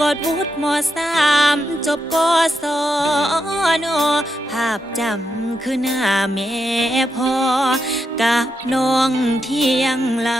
ตาดำดำๆกอดวุฒมสามจบกศนภาพจำคือหน้าแม่พ่อกับน้องเที่ยงล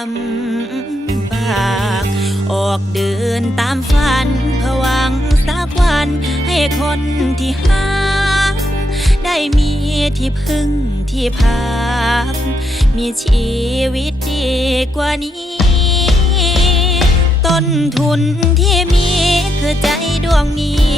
ำบาก ออกเดินตามฝันเพื่อหวังสักวัน ให้คนที่หักได้มีที่พึ่งที่พัก มีชีวิตดีกว่านี้ ต้นทุนที่มี คือใจดวงนี้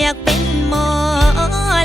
อยากเป็นหมอ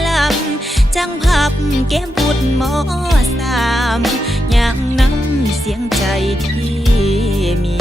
ลำ จังพับเก็บบุญหมอสามอย่างนำเสียงใจที่มี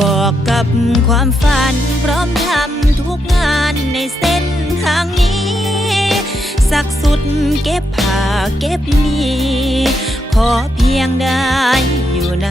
บอกกับความฝันพร้อมทำทุกงานในเส้นทางนี้ สักสุดเก็บผ้าเก็บมี ขอเพียงได้อยู่ใน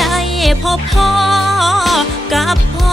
ได้พบพ่อ กับพ่อ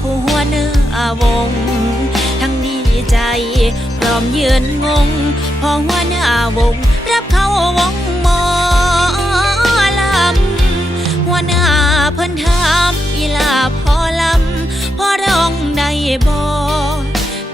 ผู้หัวเนื้อวง ทั้งดีใจ พร้อมยืนงง พ่อหัวหน้าวง รับเขาวงมอลำ หัวหน้าเพิ่นถามอีลาพ่อลำพ่อร้องได้บ่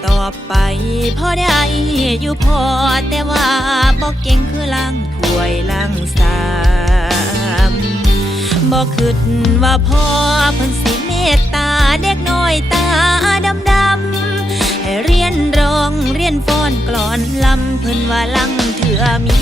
ตอบไปพ่อได้อยู่พอแต่ว่าบอกเก่งคือล้างถ้วยล้างสา คิดว่าพ่อเพิ่นสิเมตตาเด็กน้อยตาดำดำให้เรียนร้องเรียนฟ้อนกลอนลำเพิ่นว่าลังเถื่อมี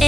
เอ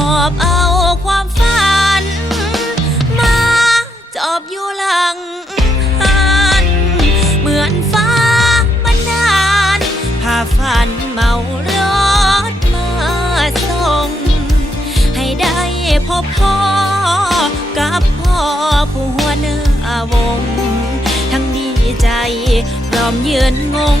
พร้อมยืนงง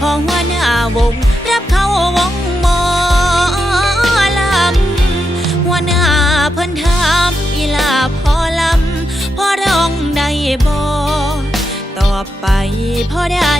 พอหัวหน้าวง รับเข้าวงหมอลำ หัวหน้าเพิ่นถามอีลาพอลำ พอร้องได้บ่ตอบไปพอได้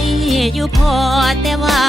อยู่พอแต่ว่า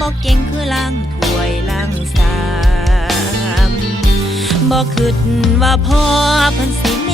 บอกเก่งคือล้างถ้วยล้างสามบอกคิดว่าพ่อเพิ่นสิเม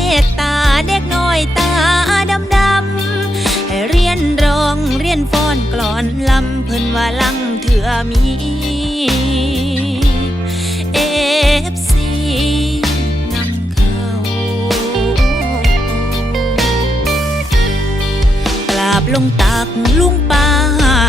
บลงตักลุงป้า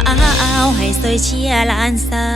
เอาให้ซอยเชียลานสา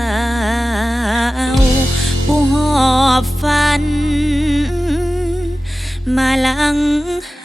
ว ผู้หอบฟัน มาลังห